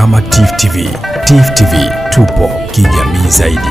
kama Tifu TV. Tifu TV tupo kijamii zaidi.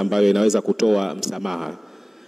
ambayo inaweza kutoa msamaha.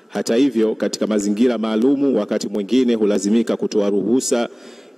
Hata hivyo, katika mazingira maalumu, wakati mwingine hulazimika kutoa ruhusa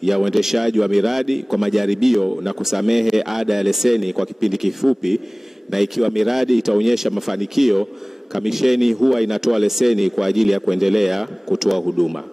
ya uendeshaji wa miradi kwa majaribio na kusamehe ada ya leseni kwa kipindi kifupi, na ikiwa miradi itaonyesha mafanikio, kamisheni huwa inatoa leseni kwa ajili ya kuendelea kutoa huduma.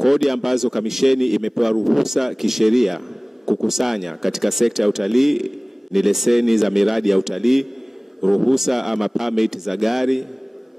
Kodi ambazo kamisheni imepewa ruhusa kisheria kukusanya katika sekta ya utalii ni leseni za miradi ya utalii, ruhusa ama permit za gari,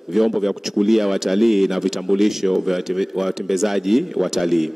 vyombo vya kuchukulia watalii na vitambulisho vya watembezaji watalii.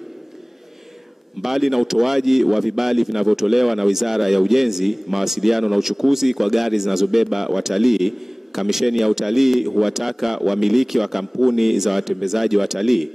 Mbali na utoaji wa vibali vinavyotolewa na Wizara ya Ujenzi, Mawasiliano na Uchukuzi kwa gari zinazobeba watalii, Kamisheni ya Utalii huwataka wamiliki wa kampuni za watembezaji watalii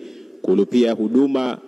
kulipia huduma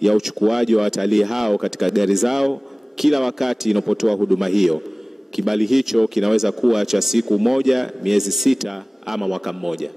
ya uchukuaji wa watalii hao katika gari zao kila wakati inapotoa huduma hiyo. Kibali hicho kinaweza kuwa cha siku moja, miezi sita ama mwaka mmoja.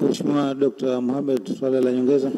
Mheshimiwa Dr. Mohamed, swali la nyongeza.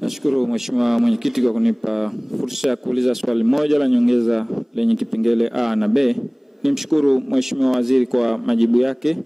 Nashukuru Mheshimiwa Mwenyekiti kwa kunipa fursa ya kuuliza swali moja la nyongeza lenye kipengele A na B. Nimshukuru Mheshimiwa Waziri kwa majibu yake.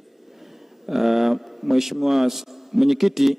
Uh, Mheshimiwa Mwenyekiti,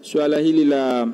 suala hili la,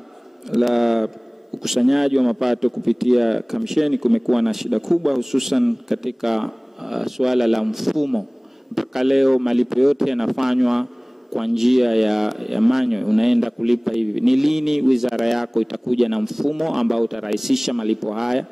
la ukusanyaji wa mapato kupitia kamisheni kumekuwa na shida kubwa, hususan katika uh, suala la mfumo. Mpaka leo malipo yote yanafanywa kwa njia ya, ya manyo, unaenda kulipa hivi. Ni lini wizara yako itakuja na mfumo ambao utarahisisha malipo haya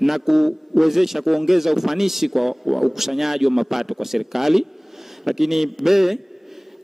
na kuwezesha kuongeza ufanisi kwa ukusanyaji wa mapato kwa serikali? Lakini B,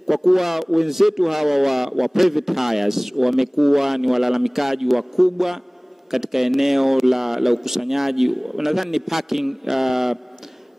kwa kuwa wenzetu hawa wa, wa private hires wamekuwa ni walalamikaji wakubwa katika eneo la, la ukusanyaji, nadhani ni parking uh,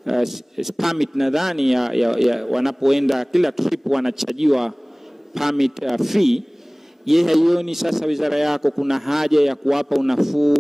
uh, permit nadhani ya, ya, ya, wanapoenda kila trip wanachajiwa permit uh, fee. Je, haioni sasa wizara yako kuna haja ya kuwapa unafuu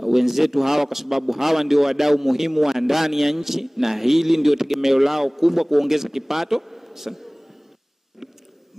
wenzetu hawa, kwa sababu hawa ndio wadau muhimu wa ndani ya nchi na hili ndio tegemeo lao kubwa kuongeza kipato? Asante.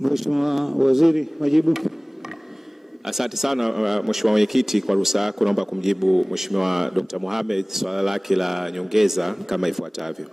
Mheshimiwa Waziri, majibu. Asante sana uh, Mheshimiwa Mwenyekiti, kwa ruhusa yako naomba kumjibu Mheshimiwa Dr. Mohamed swala lake la nyongeza kama ifuatavyo.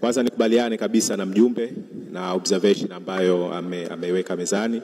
Kwanza nikubaliane kabisa na mjumbe na observation ambayo ame, ameweka mezani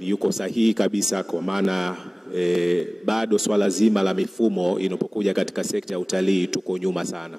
yuko sahihi kabisa, kwa maana e, bado swala zima la mifumo inapokuja katika sekta ya utalii tuko nyuma sana.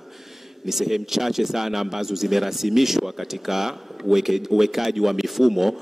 Ni sehemu chache sana ambazo zimerasimishwa katika uwekaji wa mifumo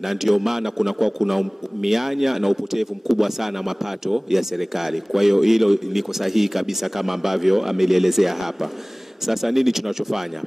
na ndio maana kunakuwa kuna mianya na upotevu mkubwa sana mapato ya serikali. Kwa hiyo hilo liko sahihi kabisa kama ambavyo amelielezea hapa. Sasa nini tunachofanya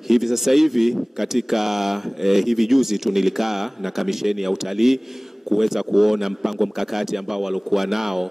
hivi sasa hivi? Katika eh, hivi juzi tu nilikaa na kamisheni ya utalii kuweza kuona mpango mkakati ambao walikuwa nao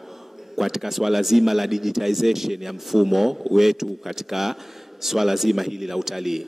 katika swala zima la digitization ya mfumo wetu katika swala zima hili la utalii,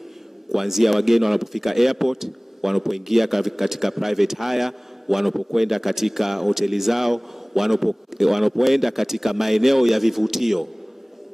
kuanzia wageni wanapofika airport wanapoingia katika private hire, wanapokwenda katika hoteli zao, wanapo, wanapoenda katika maeneo ya vivutio.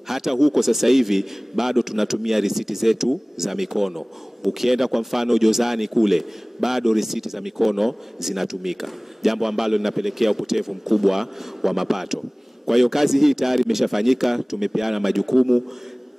Hata huko sasa hivi bado tunatumia risiti zetu za mikono. Ukienda kwa mfano Jozani kule, bado risiti za mikono zinatumika, jambo ambalo linapelekea upotevu mkubwa wa mapato. Kwa hiyo kazi hii tayari imeshafanyika, tumepeana majukumu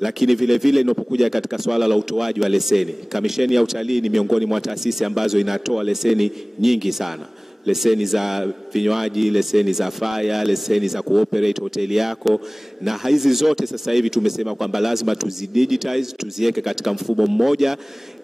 lakini vile vile inapokuja katika swala la utoaji wa leseni, Kamisheni ya Utalii ni miongoni mwa taasisi ambazo inatoa leseni nyingi sana, leseni za vinywaji, leseni za faya, leseni za kuoperate hoteli yako, na hizi zote sasa hivi tumesema kwamba lazima tuzidigitize, tuziweke katika mfumo mmoja,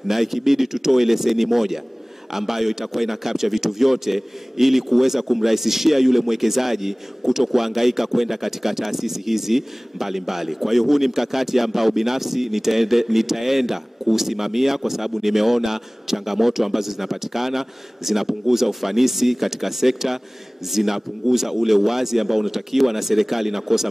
na ikibidi tutoe leseni moja ambayo itakuwa ina capture vitu vyote ili kuweza kumrahisishia yule mwekezaji kuto kuhangaika kwenda katika taasisi hizi mbalimbali mbali. Kwa hiyo huu ni mkakati ambao binafsi nitaende, nitaenda kuusimamia kwa sababu nimeona changamoto ambazo zinapatikana zinapunguza ufanisi katika sekta, zinapunguza ule uwazi ambao unatakiwa na serikali inakosa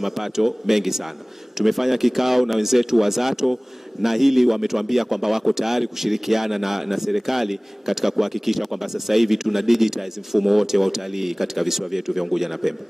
mapato mengi sana. Tumefanya kikao na wenzetu wa Zato na hili wametuambia kwamba wako tayari kushirikiana na, na serikali katika kuhakikisha kwamba sasa hivi tuna digitize mfumo wote wa utalii katika visiwa vyetu vya Unguja na Pemba.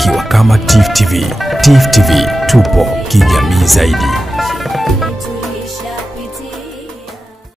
tukiwa kama Tifu TV. Tifu TV tupo kijamii zaidi.